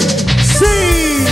Sí.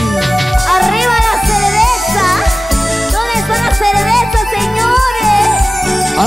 Arriba la cerveza. ¿Dónde está la cerveza, señores?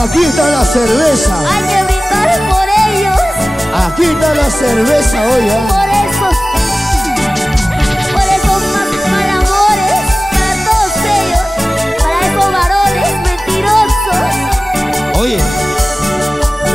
Aquí está la cerveza. Hay que brindar por ellos. Aquí está la cerveza ¿ah? Por esos. Por esos ma- malamores. Para todos ellos. Para esos varones mentirosos. Oye.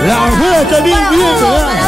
Las mujeres también bien, ¿verdad?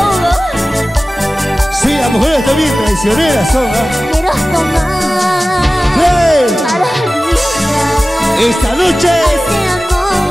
También traicioneras son. Quiero tomar. ¡Hey! Para olvidar. Esta noche. Ese amor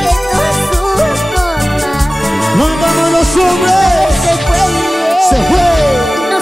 que no supo amar. Nos vamos los hombres. Se fue. Se fue. No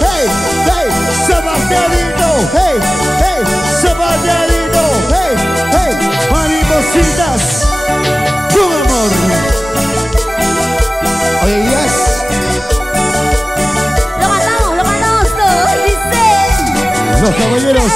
hey, hey, Sebastianito, hey, hey, Sebastianito, hey, hey, maripositas, con amor. Oye, yes, Lo matamos, lo matamos todos. Dice. los caballeros,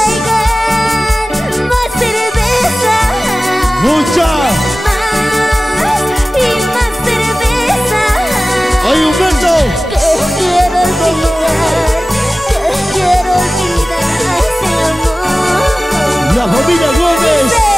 familia Gómez,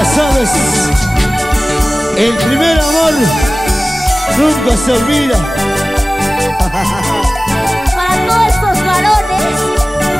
ya sabes, el primer amor nunca se olvida. Para todos estos varones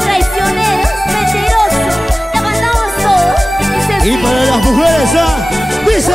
traicioneros, mentirosos, la mandamos todos. Y para las mujeres, ¿ah? Dice,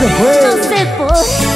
Se fue. No sé por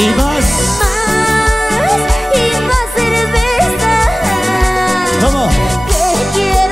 y más. Más y más cerveza. ¿Cómo? Que quiero